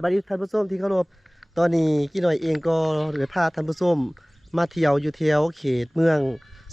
สวัสดีท่านผู้ชมที่เคารพตอนนี้กี่หน่อยเองก็ได้พาท่านผู้ชมมาเที่ยวอยู่แถวเขตเมือง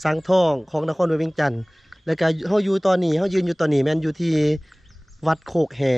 สังทองของนครวงเวียงจันทน์แล้วก็เฮาอยู่ตอนนี้เฮายืนอยู่ตอนนี้แม่นอยู่ที่วัดโคกแห่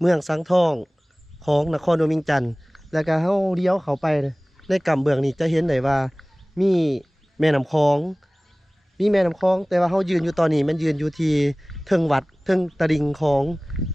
เมืองสังทองของนครวงเวียงจันทน์แล้วก็เฮาเลี้ยวเขาไปในกำเบื้องนี้จะเห็นได้ว่ามีแม่น้ำคลอง มีแม่น้ำคลอง แต่ว่าเฮายืนอยู่ตอนนี้มันยืนอยู่ที่เทิงวัดเทิงตะลิงของ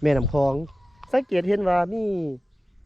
แม่น้ำคลอง สังเกตเห็นว่ามี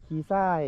ขี้ทราย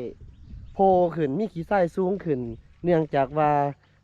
โพขึ้นมีขี้ทรายสูงขึ้น เนื่องจากว่า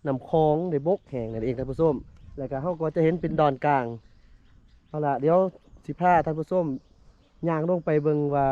น้ำคลองได้บกแห้งนั่นเองท่านผู้ชมแล้วก็เฮาก็จะเห็นเป็นดอนกลางเอาละเดี๋ยวสิพาท่านผู้ชมย่างลงไปเบิงว่า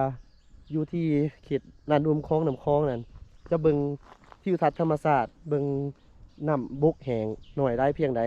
อยู่ที่เขตลานอุมคลองน้ำคลองนั่นจะเบิงทิวทัศน์ธรรมศาสตร์เบิงน้ำบกแห้งหน่อยได้เพียงใด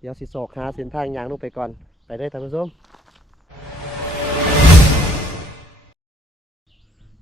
เดี๋ยวสิสอกหาเส้นทางย่างลงไปก่อนไปได้ท่านผู้ชม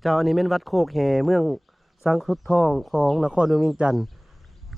เจ้าอันนี้เป็นวัดโคกแห่เมืองสังคุดทองของนครหลวงเวียงจันทน์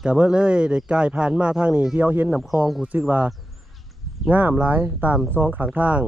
กับเบิดเลยได้กายผ่านมาทางนี้ที่เราเห็นน้ำคลองกูซึกว่างามหลายตามซองขางทาง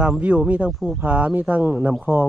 ตามวิวมีทั้งภูผามีทั้งน้ำคลอง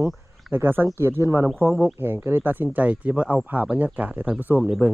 แล้วก็สังเกตเห็นว่าน้ำคลองบกแห่งก็เลยตัดสินใจที่ว่าเอาภาพบรรยากาศให้ท่านผู้ชมได้เบิ่ง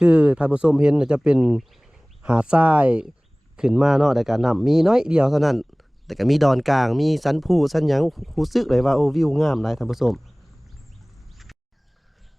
คือท่านผู้ชมเห็นจะเป็นหาดทรายขึ้นมาเนาะแต่การนำมีน้อยเดียวเท่านั้น แต่ก็มีดอนกลางมีสันภูสันยังหูซึกเลยว่าโอ้วิวงามหลายท่านผู้ชม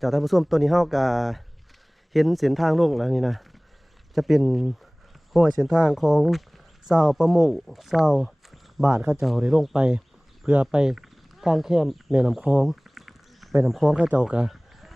จากท่านผู้ชมตัวนี้เฮากะเห็นเส้นทางลงแล้วนี่นะจะเป็นห้อยเส้นทางของเศร้าวประมงเศร้าวบาทข้าเจ้าได้ลงไป เพื่อไปทางแคมแม่น้ำคลองไปน้ำคลองข้าเจ้ากะ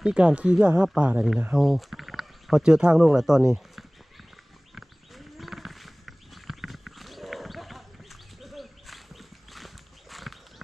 มีการขี่เรือห้าป่าอะไรนี่นะเฮาพอเจอทางลงแล้วตอนนี้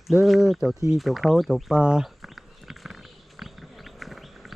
เด้อเจ้าที่เจ้าเขาเจ้าป่า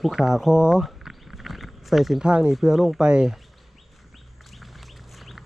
ผู้ขาคอใส่สินทางนี่เพื่อลงไป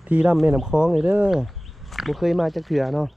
ที่ลำแม่น้ำคลองเลยเด้อบ่เคยมาจากเถื่อเนาะ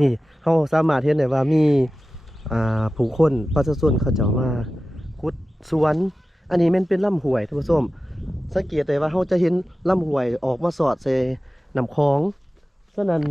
นี่เขาสามารถเห็นได้ว่ามีอ่าผู้คนประชาชนเขาเจ้ามาขุดสวน อันนี้แมันเป็นลำห้วยท่านผู้ชมสังเกตได้ว่าเขาจะเห็นลำห้วยออกมาสอดใส่น้ำคลองฉะนั้น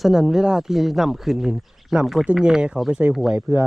ฉะนั้นเวลาที่น้ำขึ้นนี่น้ำก็จะแย่เขาไปใส่ห้วยเพื่อ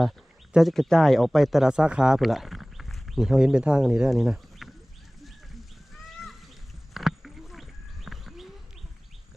จะกระจายออกไปแต่ละสาขาพุ่นละนี่เขาเห็นเป็นทางอันนี้แล้วอันนี้นะ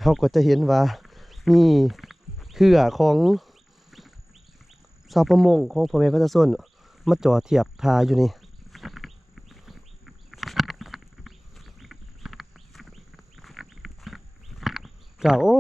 เขาก็จะเห็นว่ามีเครือของชาวประมงของพ่อแม่พระเจ้าส้นมาจอดเทียบทาอยู่นี่เจ้าโอ้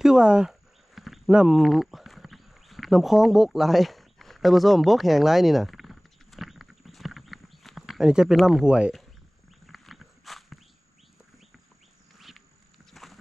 ถือว่านำ น้ำคลองบกหลายท่านผู้ชมบกแห้งหลายนี่นะอันนี้จะเป็นลำห้วย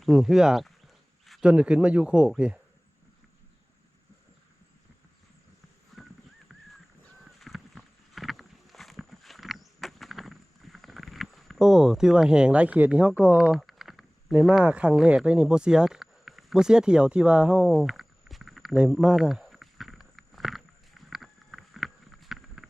อืมเพื่อจนจะขึ้นมาอยู่โคกพี่โอ้ที่ว่าแหงหลายเขตนี่เขาก็ในมาครั้งแรกเลยนี่โบเซียโบเซียเที่ยวที่ว่าเขาในมาอะ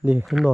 นี่ขึ้นบ่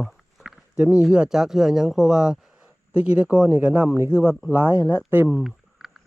จะมีเหือจักเหือยังเพราะว่าตะกี้ตะก้อนนี่ก็น้ำนี่คือว่าร้ายและเต็ม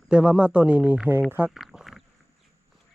แต่ว่ามาตัวนี้นี่แหงคัก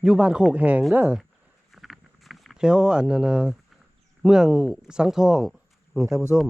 อยู่บ้านโคกแหงเด้อแถวอันนั้นเมืองสังทองนี่ท่านผู้ชม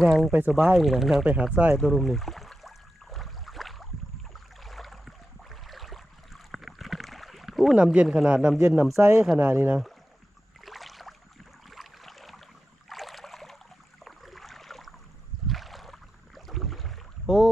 ยางไปสบายนี่นะยางไปหาดทรายตัวรุมนี่อู้น้ำเย็นขนาดน้ำเย็นน้ำใสขนาดนี้นะโอ้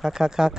คักคักคัก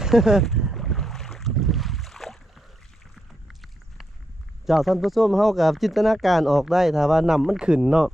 จ้าท่านผู้ชมเฮากับจินตนาการออกได้ถ้าว่านำมันขึ้นเนาะ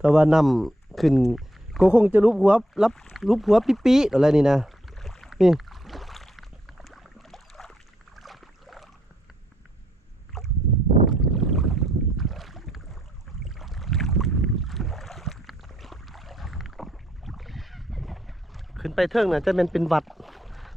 ถ้าว่านำ ขึ้นก็คงจะรูปหัวรับรูปหัวปิ๊ปีๆอะไรนี่นะ นี่ขึ้นไปเทิงน่ะจะเป็นเป็นวัด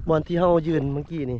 บอนที่เฮายืนเมื่อกี้นี่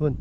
หุ่น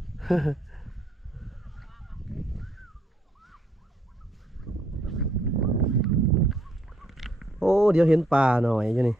เดี๋ยวเห็นปลาหน่อยอยู่นี่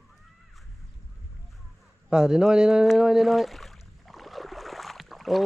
ปลาน้อยน้อยน้อยน้อยน้อยโอ้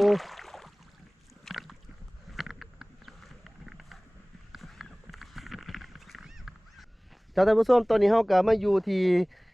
เจ้าท่านผู้ชมตอนนี้เฮาก็มาอยู่ที่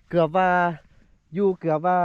เกือบว่าอยู่เกือบว่า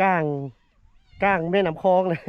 กลางกลางแม่น้ำคลองเลย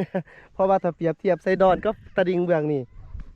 เพราะว่าถ้าเปรียบเทียบไซดอนก็ตะดิงเบืองนี่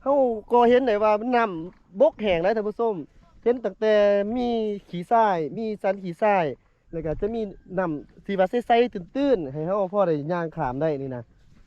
เฮาก็เห็นได้ว่านน้ำบกแห้งแล้วท่านผู้ชม เห็นตั้งแต่มีขี้ทรายมีสันขี้ทรายแล้วก็จะมีน้ำที่ว่าใสๆตื้นๆให้เฮาพอได้ย่างขามได้นี่นะ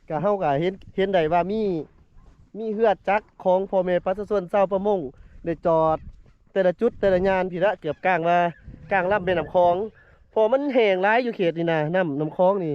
ก็เฮาก็เห็นเห็นได้ว่ามีมีเฮือดจักของพ่อแม่ประชาชนชาวประมงได้จอด แต่ละจุดแต่ละยานพี่ละเกือบกลางว่ากลางลำแม่น้ำคลองพอมันแห้งร้ายอยู่เขตนี่นะน้ำน้ำคลองนี่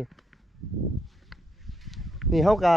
นี่เฮาก็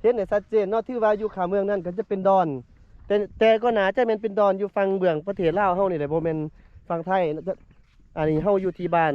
เห็นได้ชัดเจนเนาะที่ว่าอยู่ขาเมืองนั่นก็จะเป็นดอน แต่แต่ก็หน่าจะแม่นเป็นดอนอยู่ฝั่งเบื้องประเทศลาวเฮานี่แหละบ่แมนฝั่งไทยอันนี้เฮาอยู่ที่บ้าน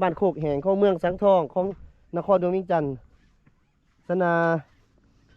บ้านโคกแหงของเมืองสังทองของนครหลวงวียงจันทน์สนา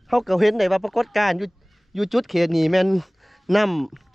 เฮาก็เห็นได้ว่าปรากฏการณ์อยู่อยู่จุดเขตนี้แม่นน้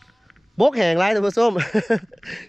ำบกแหงหลายท่านผู้ม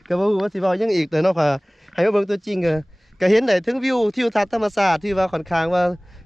ก็บ่ฮู้ว่าสิเว้ายังอีกแต่เนาะค่ะให้มาเบิ่งตัวจริงก็ก็เห็นได้ถึงวิวทิวทัศน์ธรรมชาติที่ว่าค่อนข้างว่า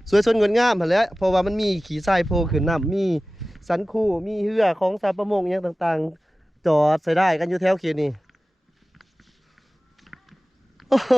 สวยสดงดงามหั่นแหละเพราะว่ามันมีขี้ทรายโผล่ขึ้นน้ำมี สันคู่มีเรือของสาประมงอย่างต่างๆ จอดใส่ได้กันอยู่แถวเขตนี้โอ้โห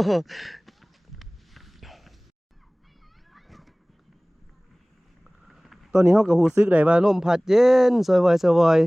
ตอนนี้เขาก็หูซึกได้ว่าลมพัดเย็นสวอยสวอย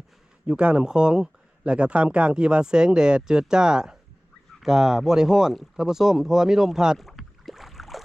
อยู่กลางน้ำคลอง แล้วก็ท่ามกลางที่ว่าแสงแดดเจิดจ้ากะบ่ได้ฮ้อนท่านผู้ชมเพราะว่ามีลมพัด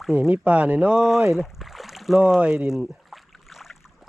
นี่มีปลาน้อยลอยดิน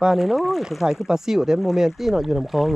ปลาน้อยๆคล้ายคือปลาซิวแต่โมเมนตี้เนาะอยู่ลำคลอง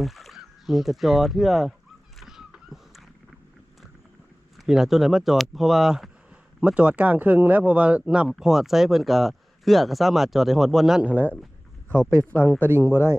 มีกระจอเทื่อพี่น่ะจนไหนมาจอด เพราะว่ามาจอดกลางครึ่งแล้วเพราะว่าน้ำหอดใส่เพิ่นกะเพื่อก็สามารถจอดได้หอดบนนั้นนแล้วเขาไปฟังตะดิ่งบ่ได้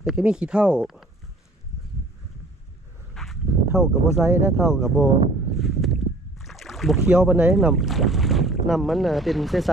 แต่ก็มีขี้เท่า เท่ากับโบไซนะเท่ากับโบ่บ่เคี้ยวปานใดน้ำนำมันน่ะเป็นใส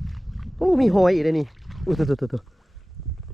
ๆโอ้มีหอยอีกเลยนี่อุ้ยตัวๆๆ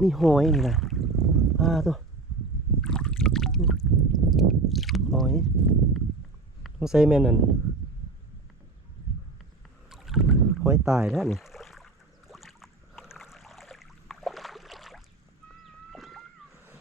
นี่หอยนี่นะอ่าตัวหอยต้องใส่แม่นนั่นหอยตายแล้วนี่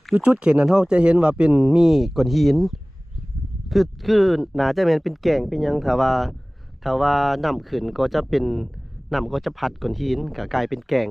จุดจุดเข็นนั้นเขาจะเห็นว่าเป็นมีก้อนหิน คือคือหนาจะแม่นเป็นแก่งเป็นยังถ้าว่าถ้าว่าน้ำขึ้นก็จะเป็นน้ำก็จะพัดก้อนหินก็กลายเป็นแก่ง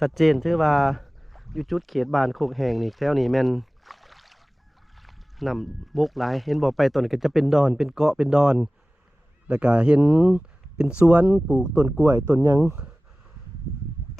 ชัดเจนถือว่าอยู่จุดเขตบานโคกแห่งนี่แถวนี้แม่นนำบกหลาย เห็นบอกไปต้นก็จะเป็นดอนเป็นเกาะเป็นดอน แล้วก็เห็นเป็นสวนปลูกต้นกล้วยต้นยัง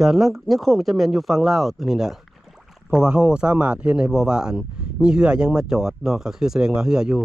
การลังยังคงจะแมนอยู่ฝั่งลาตัวนี้แหละเพราะว่าเฮาสามารถเห็นในบ่ว่าอัน มีเรือยังมาจอดเนาะก็คือแสดงว่าเรืออยู่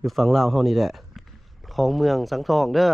อยู่ฝั่งลาเฮานี่แหละ ของเมืองสังทองเด้อ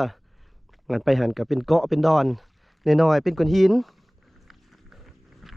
งันไปหันก็เป็นเกาะเป็นดอนน้อยๆเป็นก้อนหิน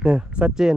เนี่ยชัดเจน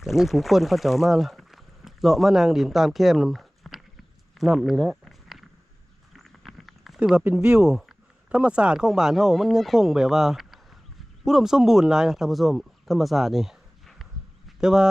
แต่นี่ผู้คนเขาเจาะมาแล้วเลาะมานางดินตามแคมน้ำน้ำนี่แหละคือว่าเป็นวิว ธรรมศาสตร์ของบ้านเฮามันยังคงแบบว่าอุดมสมบูรณ์หลายนะท่านผู้ชมธรรมศาสตร์นี่ แต่ว่า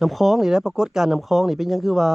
น้ำคลองนี่แหละปรากฏการณ์น้ำคลองนี่เป็นยังคือว่า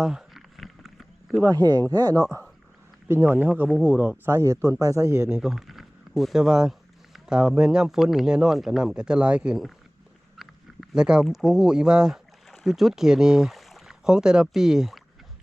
คือว่าแห้งแท้เนาะ เป็นหย่อนนี่เขากับบูฮูดอกสาเหตุต้นไปลายสาเหตุนี่ก็พูดแต่ว่าถ้าเมนย่ำฝนนี่แน่นอนกับน้ำก็จะร้ายขึ้น แล้วก็บูฮูอีกว่าอยู่จุดเขตนี้ของแต่ละปี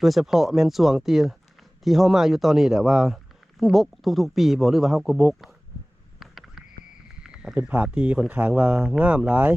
โดยเฉพาะแมนส่วงทีที่เข้ามาอยู่ตอนนี้แหละว่ามันบกทุกๆ ปีบอกหรือว่าเขาก็บกเป็นภาพที่ค่อนข้างว่าง่ามหลาย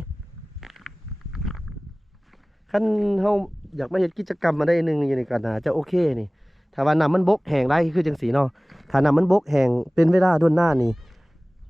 ขั้นเขาอยากมาเห็นกิจกรรมมาได้หนึ่งอย่างนี้ก็น่าจะโอเคนี่ ถ้าว่าน้ำมันบกแห้งได้คือจังสีเนาะถ้าน้ำมันบกแห้งเป็นเวลาด้วนหน้านี่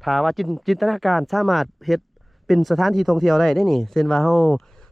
ถ้าว่าจินจินตนาการสามารถเฮ็ดเป็นสถานที่ท่องเที่ยวได้ได้นี่เช่นว่าเฮา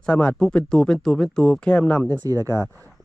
สามารถปลูกเป็นตูเป็นตูเป็นตูแคมนำจังซี่แล้วก็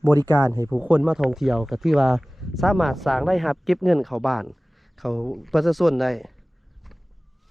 บริการให้ผู้คนมาท่องเที่ยวก็ถือว่าสามารถสร้างได้รับเก็บเงินเขาบ้าน เขาประชาชนได้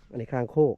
อันนี้ข้างโคก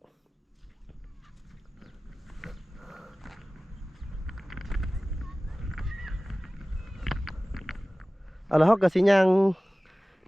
เอาละเฮากับสิยาง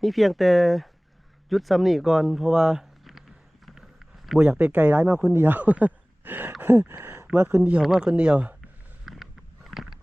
นี่เพียงแต่ยุดซ้ำนี่ก่อนเพราะว่าบ่อยากไปไกลร้ายมากคนเดียว มาคนเดียวมาคนเดียว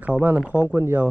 เขามาน้ำคลองคนเดียว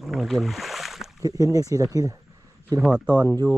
โอ้ เย็นเห็นยังสีตะคิดคิดหอดตอนอยู่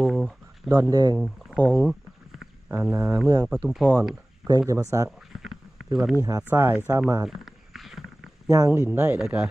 ดอนแดงของอานาเมืองปทุมพรแขวงเจมาซักคือว่ามีหาดทรายสามารถย่างหลินได้แล้วก็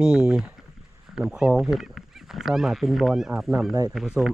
มีน้ำคลองเห็ดสามารถเป็นบอลอาบน้ำได้ท่านผู้ชม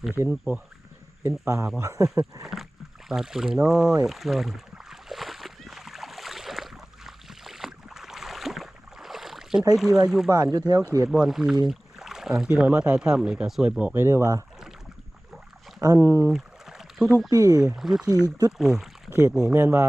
เห็นปะเห็นปลาปะปลาตัวน้อยนอนเป็นไผที่ว่าอยู่บ้านอยู่แถวเขตบอนทีอ่าพี่น้อยมาถ่ายถ้ำนี่ก็สวยบอกเลยเด้อว่า อันทุกๆปีอยู่ที่จุดนี่เขตนี่แม่นว่า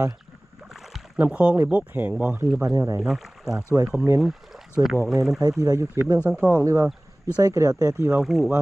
น้ำคลองในบกแห้งบ่หรือบ้านแนวไหนเนาะก็สวยคอมเมนต์สวยบอกเลยเป็นไผที่ว่าอยู่เขตเมืองสังทองหรือว่าอยู่ไสก็แล้วแต่ทีว่าฮู้ว่า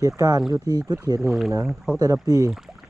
เหตุการณ์อยู่ที่จุดเขตนี้นะของแต่ละปี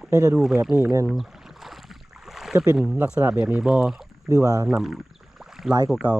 ในฤดูแบบนี้แม่นจะเป็นลักษณะแบบนี้บอหรือว่านำหลายกว่าเก่า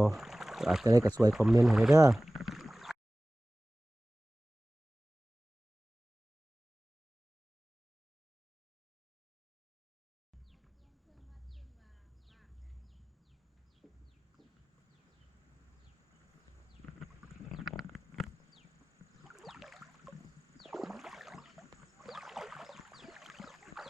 อาจจะได้กระสวยคอมเมนต์ให้เด้อ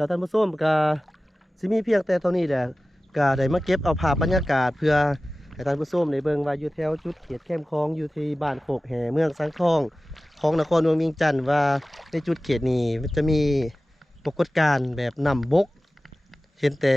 จ้าท่านผู้ชมก็สิมีเพียงแต่เท่านี้แหละก็ได้มาเก็บเอาภาพบรรยากาศเพื่อให้ท่านผู้ชมได้เบิ่งว่าอยู่แถวจุดเขตเข้มคลองอยู่ที่บ้านโคกแห่เมืองสังทองของนครหลวงเวียงจันทน์ว่าในจุดเขตนี้มันจะมีปรากฏการณ์แบบนำบก เห็นแต่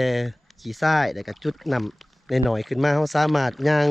ขี่ทรายแล้วก็จุดนำหน่อยขึ้นมาเขาสามารถย่าง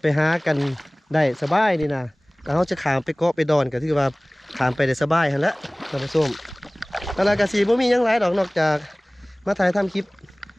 ไปหากันได้สบายนี่นะแล้วเขาจะขามไปเกาะไปดอนก็ถือว่าขามไปได้สบายหันละท่านผู้ชม ตลาดกสีบ่มียังหลายดอกนอกจาก มาถ่ายทำคลิป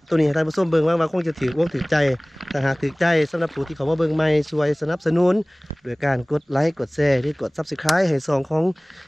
ตัวนี้ให้ท่านผู้ชมเบิ่งว่าว่าคงจะถือว่าถือใจถ้าหากถือใจสำหรับผู้ที่เขามาเบิ่งใหม่ช่วยสนับสนุนโดยการกดไลค์กดแชร์หรือกด Subscribe ให้สองของ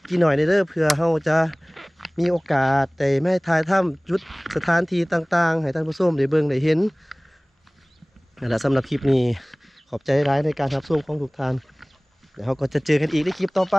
กี่หน่อยในเด้อเพื่อเฮาจะมีโอกาสได้ไม่ถ่ายทำจุดสถานที่ต่าง ๆ ให้ท่านผู้ชมได้เบิ่งได้เห็นนั่นแหละสำหรับคลิปนี้ขอบใจร้ายในการรับชมของทุกท่านเดี๋ยวเราก็จะเจอกันอีกในคลิปต่อไป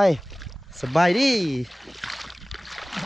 สบายดี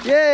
เย้